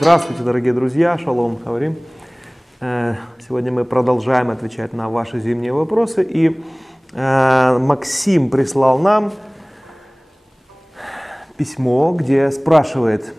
Здравствуйте, дорогие друзья, шалом, говорим. Э, сегодня мы продолжаем отвечать на ваши зимние вопросы. И э, Максим прислал нам письмо, где спрашивает,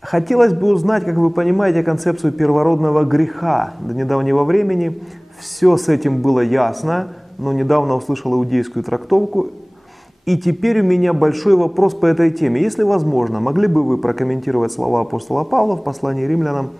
Хотелось бы узнать, как вы понимаете концепцию первородного греха. До недавнего времени все с этим было ясно, но недавно услышал иудейскую трактовку. И теперь у меня большой вопрос по этой теме. Если возможно, могли бы вы прокомментировать слова апостола Павла в послании римлянам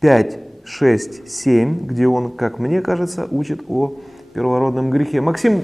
5, 6, 7, где он, как мне кажется, учит о первородном грехе. Максим,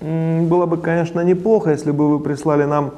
было бы, конечно, неплохо, если бы вы прислали нам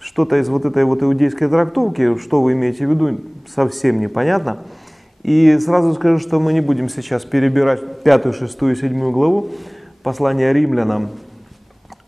что-то из вот этой вот иудейской трактовки, что вы имеете в виду, совсем непонятно. И сразу скажу, что мы не будем сейчас перебирать пятую, шестую, седьмую главу послания римлянам.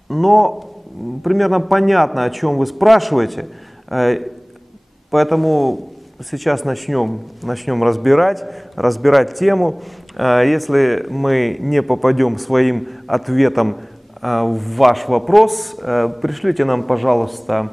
Но примерно понятно, о чем вы спрашиваете. Э, поэтому сейчас начнем, начнем разбирать, разбирать тему. Э, если мы не попадем своим ответом э, в ваш вопрос, пришлите нам, пожалуйста,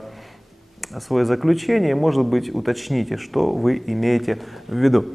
свое заключение, может быть, уточните, что вы имеете в виду.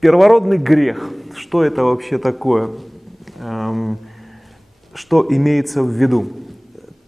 Первородный грех, что это вообще такое? Эм, что имеется в виду?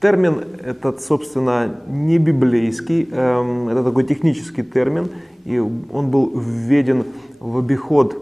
Термин этот, собственно, не библейский, эм, это такой технический термин, и он был введен в обиход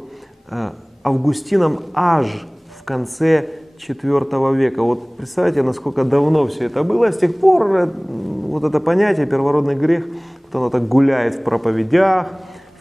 э, Августином аж в конце IV века. Вот представьте, насколько давно все это было. С тех пор э, вот это понятие первородный грех, вот оно так гуляет в проповедях,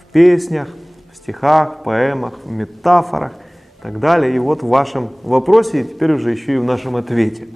в песнях, в стихах, поэмах, в метафорах и так далее. И вот в вашем вопросе, и теперь уже еще и в нашем ответе.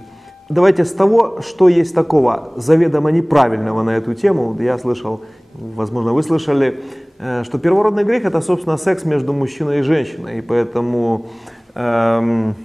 Давайте с того, что есть такого заведомо неправильного на эту тему. Я слышал, возможно, вы слышали, э, что первородный грех это, собственно, секс между мужчиной и женщиной. И поэтому эм,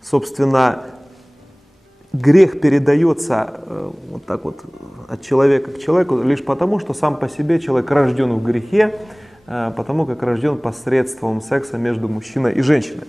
собственно, грех передается э, вот так вот от человека к человеку лишь потому, что сам по себе человек рожден в грехе, э, потому как рожден посредством секса между мужчиной и женщиной.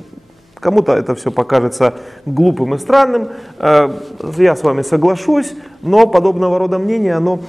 Кому-то это все покажется глупым и странным, э, я с вами соглашусь, но подобного рода мнение, оно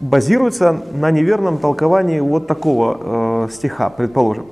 базируется на неверном толковании вот такого стиха, предположим.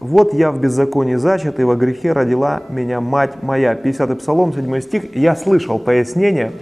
«Вот я в беззаконии зачат, и во грехе родила меня мать моя». 50-й Псалом, 7 стих. Я слышал пояснение,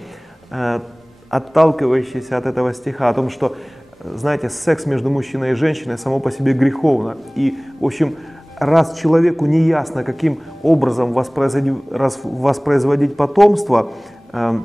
э, отталкивающееся от этого стиха, о том, что, знаете, секс между мужчиной и женщиной само по себе греховно. И, в общем, раз человеку не ясно, каким образом воспроизводить, воспроизводить потомство, э,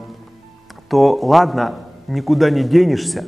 то ладно, никуда не денешься,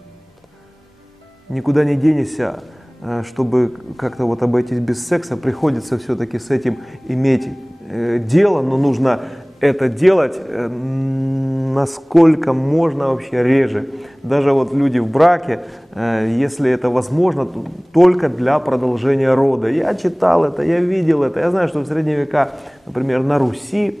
никуда не денешься Э, чтобы как-то вот обойтись без секса, приходится все-таки с этим иметь э, дело, но нужно это делать э, насколько можно вообще реже. Даже вот люди в браке, если это возможно, то только для продолжения рода. Я читал это, я видел это. Я знаю, что в средние века, например, на Руси,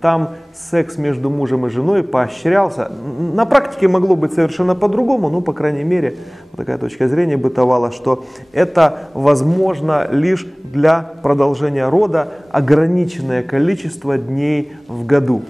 там секс между мужем и женой поощрялся. На практике могло быть совершенно по-другому, но, по крайней мере, такая точка зрения бытовала, что это возможно лишь для продолжения рода ограниченное количество дней в году.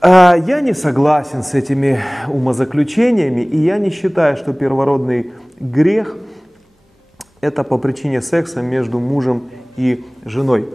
А, я не согласен с этими умозаключениями, и я не считаю, что первородный грех – это по причине секса между мужем и женой.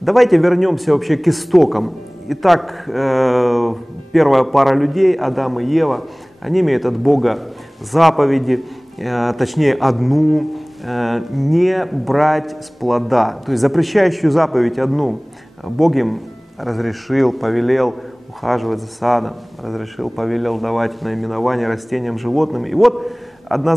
Давайте вернемся вообще к истокам. Итак, э, первая пара людей, Адам и Ева, они имеют от Бога заповеди, э, точнее одну, э, не брать с плода. То есть запрещающую заповедь одну Бог им разрешил, повелел ухаживать за садом, разрешил, повелел давать наименование растениям, животным. И вот одна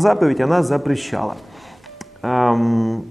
заповедь она запрещала. Эм,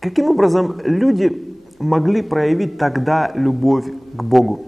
каким образом люди могли проявить тогда любовь к Богу?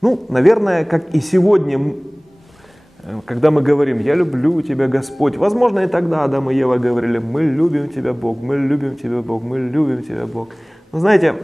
Ну, наверное, как и сегодня, э, когда мы говорим «Я люблю тебя, Господь», возможно, и тогда Адам и Ева говорили «Мы любим тебя, Бог, мы любим тебя, Бог, мы любим тебя, Бог». Но знаете,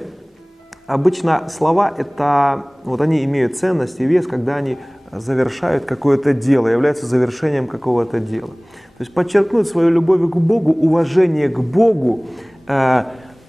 обычно слова это, вот они имеют ценность и вес, когда они завершают какое-то дело, являются завершением какого-то дела. То есть подчеркнуть свою любовь к Богу, уважение к Богу, э,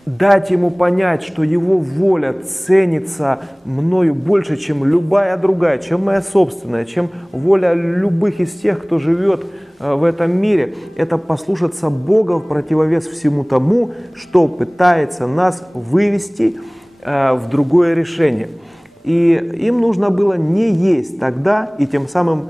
дать ему понять, что его воля ценится мною больше, чем любая другая, чем моя собственная, чем воля любых из тех, кто живет э, в этом мире, это послушаться Бога в противовес всему тому, что пытается нас вывести э, в другое решение. И им нужно было не есть тогда и тем самым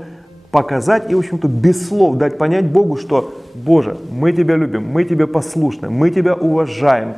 показать и, в общем-то, без слов дать понять Богу, что, Боже, мы Тебя любим, мы Тебе послушны, мы Тебя уважаем,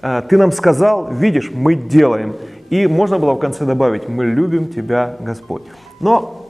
ты нам сказал, видишь, мы делаем. И можно было в конце добавить, мы любим Тебя, Господь. Но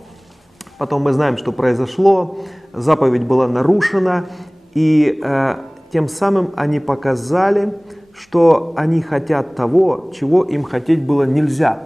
потом мы знаем, что произошло, заповедь была нарушена, и э, тем самым они показали, что они хотят того, чего им хотеть было нельзя.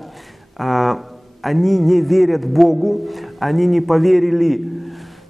Э, они не верят Богу, они не поверили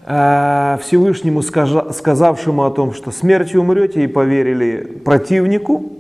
э, Всевышнему, сказавшему о том, что смертью умрете, и поверили противнику,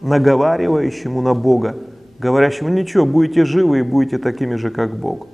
наговаривающему на Бога, говорящему, ничего, будете живы и будете такими же, как Бог.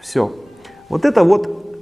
Все. Вот это вот,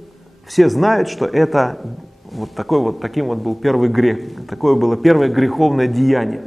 все знают, что это вот такой вот, таким вот был первый грех, такое было первое греховное деяние.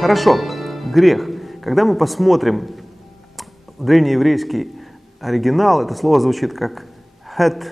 Хорошо, грех. Когда мы посмотрим древнееврейский оригинал, это слово звучит как хет,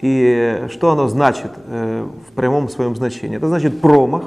и что оно значит э, в прямом своем значении? Это значит промах.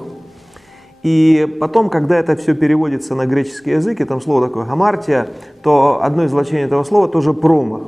И потом, когда это все переводится на греческий язык, и там слово такое гамартия, то одно из значений этого слова тоже промах.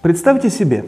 Представьте себе,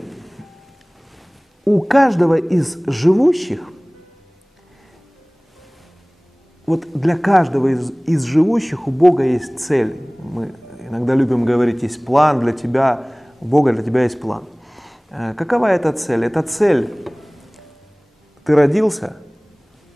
у каждого из живущих, вот для каждого из, из живущих у Бога есть цель. Мы иногда любим говорить, есть план для тебя, у Бога для тебя есть план – какова эта цель? Эта цель, ты родился,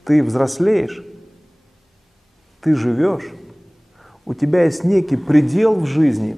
ты взрослеешь, ты живешь, у тебя есть некий предел в жизни,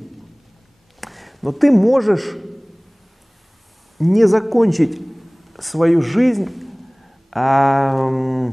но ты можешь не закончить свою жизнь, а,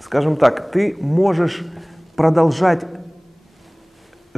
скажем так, ты можешь продолжать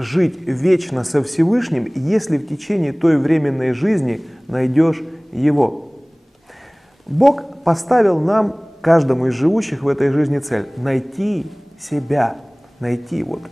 жить вечно со Всевышним, если в течение той временной жизни найдешь Его. Бог поставил нам, каждому из живущих в этой жизни цель – найти себя, найти вот.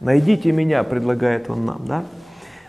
Найдите меня, предлагает Он нам, да?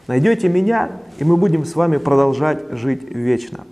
Найдете меня, и мы будем с вами продолжать жить вечно.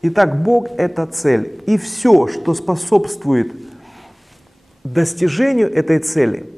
Итак, Бог – это цель. И все, что способствует достижению этой цели –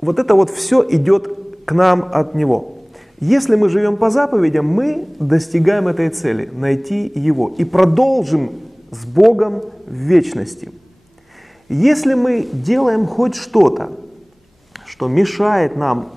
вот это вот все идет к нам от Него. Если мы живем по заповедям, мы достигаем этой цели, найти Его и продолжим с Богом в вечности. Если мы делаем хоть что-то, что мешает нам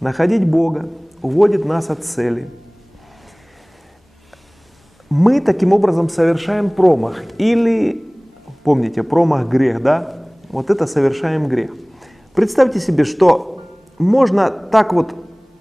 находить Бога, уводит нас от цели, мы таким образом совершаем промах. Или, помните, промах грех, да? Вот это совершаем грех. Представьте себе, что можно так вот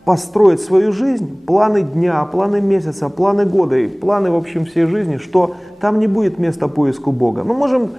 построить свою жизнь, планы дня, планы месяца, планы года и планы, в общем, всей жизни, что там не будет места поиску Бога. Мы можем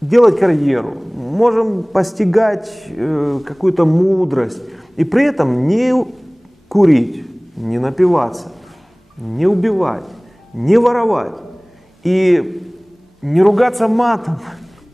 делать карьеру, можем постигать э, какую-то мудрость и при этом не курить, не напиваться, не убивать, не воровать и не ругаться матом,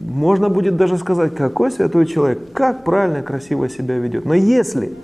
можно будет даже сказать, какой святой человек, как правильно, красиво себя ведет. Но если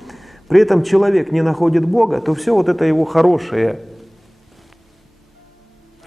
при этом человек не находит Бога, то все вот это его хорошее,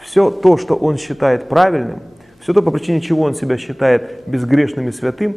все то, что он считает правильным, все то, по причине чего он себя считает безгрешным и святым,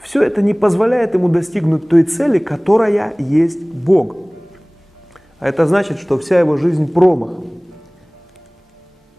все это не позволяет ему достигнуть той цели, которая есть Бог. А это значит, что вся его жизнь промах.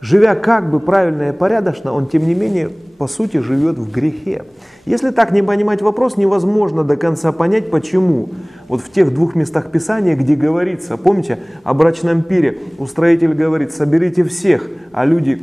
Живя как бы правильно и порядочно, он тем не менее по сути живет в грехе. Если так не понимать вопрос, невозможно до конца понять, почему. Вот в тех двух местах Писания, где говорится, помните, о брачном пире, устроитель говорит, соберите всех, а люди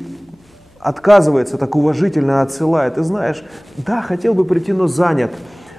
отказываются, так уважительно отсылает. Ты знаешь, да, хотел бы прийти, но занят.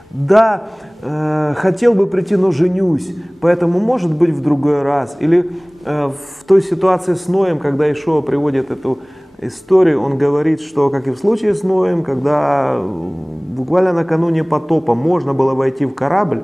Да, э, хотел бы прийти, но женюсь, поэтому может быть в другой раз. Или э, в той ситуации с Ноем, когда Ишуа приводит эту историю, он говорит, что как и в случае с Ноем, когда буквально накануне потопа можно было войти в корабль,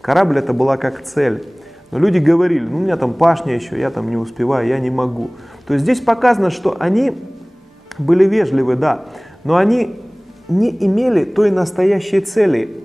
корабль это была как цель. Но люди говорили, ну у меня там пашня еще, я там не успеваю, я не могу. То есть здесь показано, что они были вежливы, да, но они не имели той настоящей цели,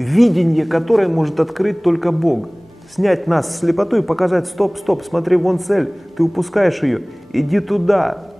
видение которой может открыть только Бог. Снять нас с слепоту и показать, стоп, стоп, смотри, вон цель, ты упускаешь ее, иди туда,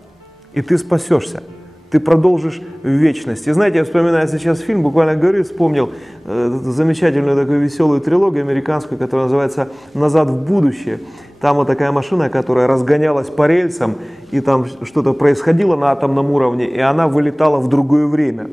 и ты спасешься ты продолжишь в вечности. Знаете, я вспоминаю сейчас фильм, буквально говорю, вспомнил э, замечательную такую веселую трилогию американскую, которая называется «Назад в будущее». Там вот такая машина, которая разгонялась по рельсам, и там что-то происходило на атомном уровне, и она вылетала в другое время.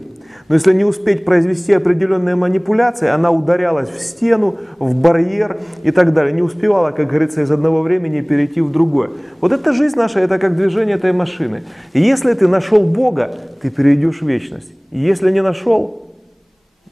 Но если не успеть произвести определенные манипуляции, она ударялась в стену, в барьер и так далее. Не успевала, как говорится, из одного времени перейти в другое. Вот эта жизнь наша, это как движение этой машины. И если ты нашел Бога, ты перейдешь в вечность. И если не нашел,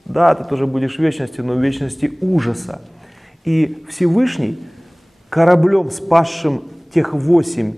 да, ты тоже будешь в вечности, но в вечности ужаса. И Всевышний кораблем, спасшим тех восемь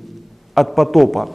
от потопа,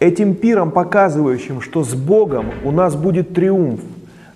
этим пиром, показывающим, что с Богом у нас будет триумф,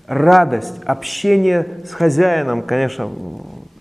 радость, общение с хозяином, конечно,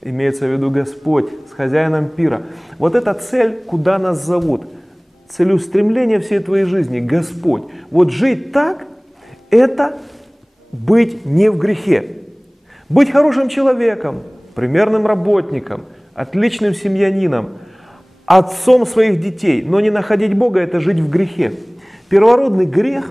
имеется в виду Господь, с хозяином пира. Вот эта цель, куда нас зовут, целеустремление всей твоей жизни, Господь. Вот жить так, это быть не в грехе. Быть хорошим человеком, примерным работником, отличным семьянином, отцом своих детей, но не находить Бога – это жить в грехе. Первородный грех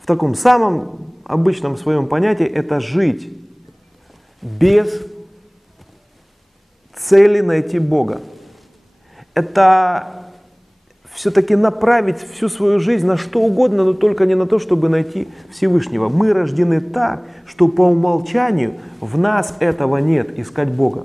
в таком самом обычном своем понятии – это жить без цели найти Бога. Это все-таки направить всю свою жизнь на что угодно, но только не на то, чтобы найти Всевышнего. Мы рождены так, что по умолчанию в нас этого нет, искать Бога.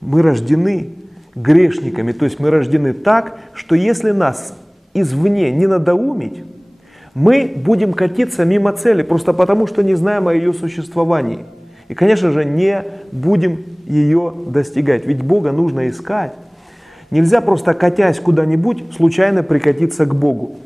Мы рождены грешниками, то есть мы рождены так, что если нас извне не надоумить, мы будем катиться мимо цели, просто потому что не знаем о ее существовании. И, конечно же, не будем ее достигать. Ведь Бога нужно искать. Нельзя просто катясь куда-нибудь случайно прикатиться к Богу.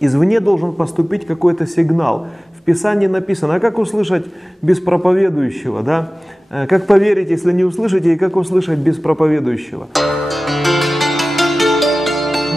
Извне должен поступить какой-то сигнал. В Писании написано, а как услышать без проповедующего, да? Э, как поверить, если не услышите, и как услышать без проповедующего?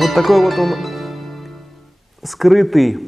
Вот такой вот он скрытый,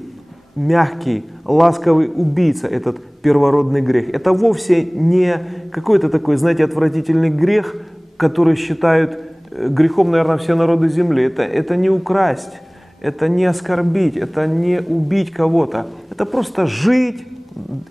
мягкий, ласковый убийца, этот первородный грех. Это вовсе не какой-то такой, знаете, отвратительный грех, который считают э, грехом, наверное, все народы земли. Это, это не украсть, это не оскорбить, это не убить кого-то. Это просто жить,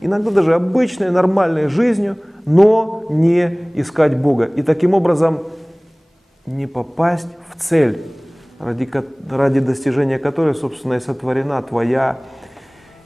иногда даже обычной, нормальной жизнью, но не искать Бога. И таким образом не попасть в цель ради, ради достижения которой, собственно, и сотворена твоя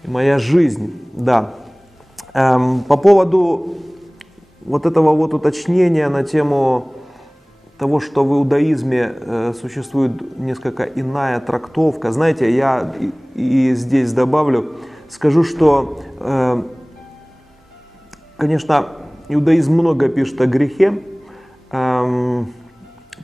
и моя жизнь. Да. Эм, по поводу вот этого вот уточнения на тему того, что в иудаизме э, существует несколько иная трактовка. Знаете, я и, и здесь добавлю, скажу, что, э, конечно, иудаизм много пишет о грехе, э,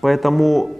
поэтому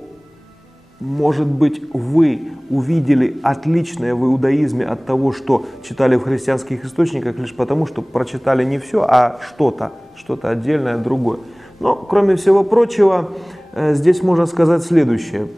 может быть, вы увидели отличное в иудаизме от того, что читали в христианских источниках, лишь потому, что прочитали не все, а что-то, что-то отдельное, другое. Но, кроме всего прочего, э, здесь можно сказать следующее.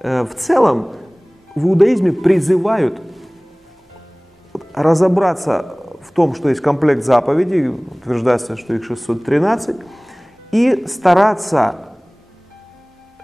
Э, в целом, в иудаизме призывают разобраться в том, что есть комплект заповедей, утверждается, что их 613, и стараться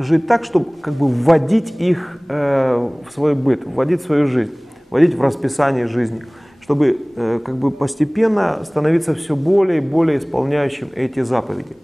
жить так, чтобы как бы вводить их э, в свой быт, вводить в свою жизнь, вводить в расписание жизни, чтобы э, как бы постепенно становиться все более и более исполняющим эти заповеди.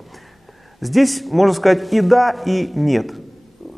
Здесь можно сказать и да, и нет.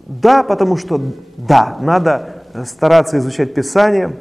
Да, потому что да, надо стараться изучать Писание,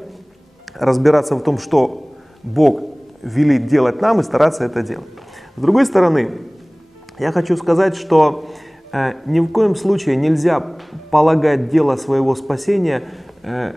разбираться в том, что Бог велит делать нам и стараться это делать. С другой стороны, я хочу сказать, что Э, ни в коем случае нельзя полагать дело своего спасения э,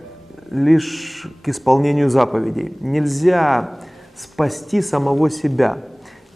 лишь к исполнению заповедей. Нельзя спасти самого себя.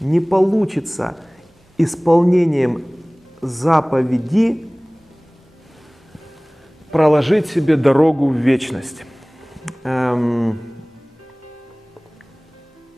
Не получится исполнением заповеди проложить себе дорогу в вечность. Эм,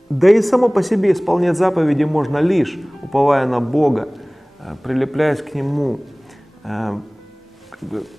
да и само по себе исполнять заповеди можно лишь, уповая на Бога, Э, прилепляясь к нему, э,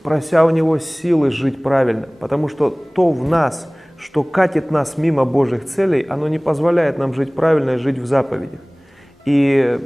прося у Него силы жить правильно, потому что то в нас, что катит нас мимо Божьих целей, оно не позволяет нам жить правильно и жить в заповедях. И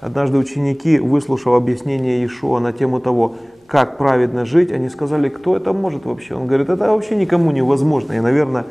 однажды ученики, выслушав объяснение Иешуа на тему того, как праведно жить, они сказали, кто это может вообще? Он говорит, это вообще никому невозможно. И, наверное,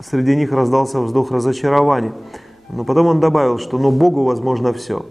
среди них раздался вздох разочарования. Но потом он добавил, что но Богу возможно все.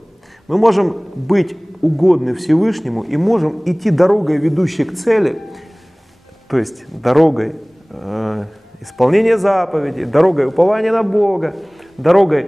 Мы можем быть угодны Всевышнему и можем идти дорогой, ведущей к цели, то есть дорогой э, исполнения заповедей, дорогой упования на Бога, дорогой,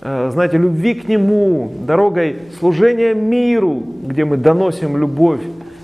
э, знаете, любви к Нему, дорогой служения миру, где мы доносим любовь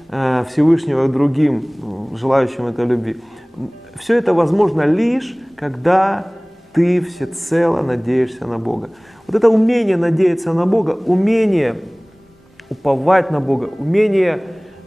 э, Всевышнего к другим, желающим этой любви. Все это возможно лишь, когда ты всецело надеешься на Бога. Вот это умение надеяться на Бога, умение уповать на Бога, умение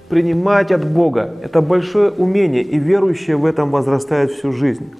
принимать от Бога, это большое умение, и верующие в этом возрастают всю жизнь.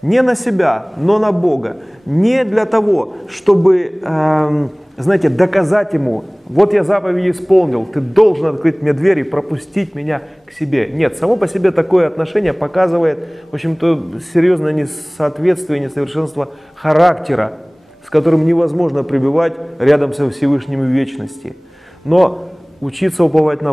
Не на себя, но на Бога. Не для того, чтобы, э, знаете, доказать Ему, вот я заповеди исполнил, ты должен открыть мне дверь и пропустить меня к себе. Нет, само по себе такое отношение показывает, в общем-то, серьезное несоответствие, несовершенство характера, с которым невозможно пребывать рядом со Всевышним в вечности. Но учиться уповать на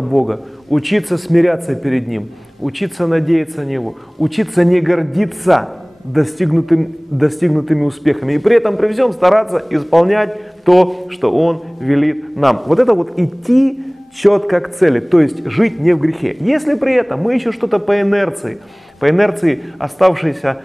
Бога, учиться смиряться перед Ним, учиться надеяться на Него, учиться не гордиться достигнутым, достигнутыми успехами. И при этом при всем стараться исполнять то, что Он велит нам. Вот это вот идти четко к цели, то есть жить не в грехе. Если при этом мы еще что-то по инерции, по инерции оставшейся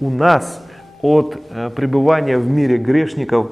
у нас от э, пребывания в мире грешников,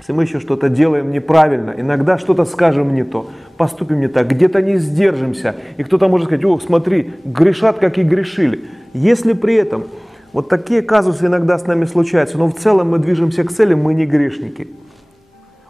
если мы еще что-то делаем неправильно, иногда что-то скажем не то, поступим не так, где-то не сдержимся, и кто-то может сказать, ох, смотри, грешат, как и грешили. Если при этом вот такие казусы иногда с нами случаются, но в целом мы движемся к цели, мы не грешники.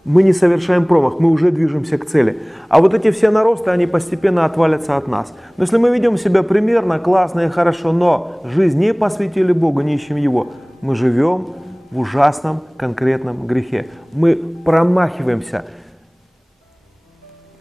Мы не совершаем промах, мы уже движемся к цели. А вот эти все наросты, они постепенно отвалятся от нас. Но если мы ведем себя примерно, классно и хорошо, но жизнь не посвятили Богу, не ищем Его, мы живем в ужасном конкретном грехе. Мы промахиваемся,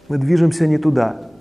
мы движемся не туда,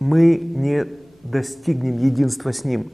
мы не достигнем единства с Ним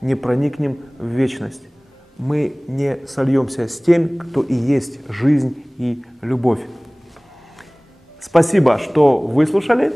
не проникнем в вечность. Мы не сольемся с тем, кто и есть жизнь и любовь. Спасибо, что выслушали,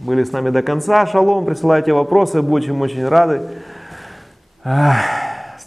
были с нами до конца. Шалом, присылайте вопросы, будем очень рады.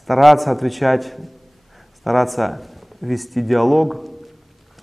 Стараться отвечать, стараться вести диалог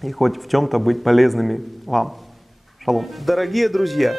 и хоть в чем-то быть полезными вам. Шалом. Дорогие друзья,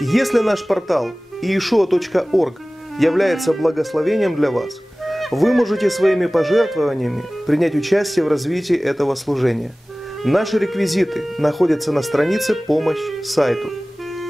если наш портал ieshua.org является благословением для вас, вы можете своими пожертвованиями принять участие в развитии этого служения. Наши реквизиты находятся на странице «Помощь» сайту.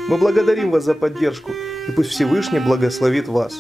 Мы благодарим вас за поддержку, и пусть Всевышний благословит вас.